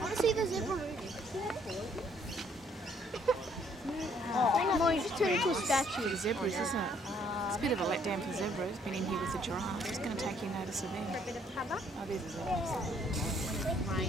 want to see the zebra moving. Oh, no, he just turned into a statue. The zebras, isn't it? It's a bit of a letdown for zebras. Been in here with the giraffe. It's going to take you notice of them. Oh, there's a zebra.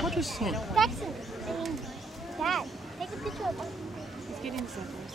What that? Jackson, I mean, Dad, take a picture of us. Let's get in zebras.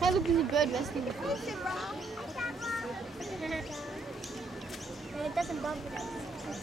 Hey, look, there's a bird resting in the field. And it doesn't bump it.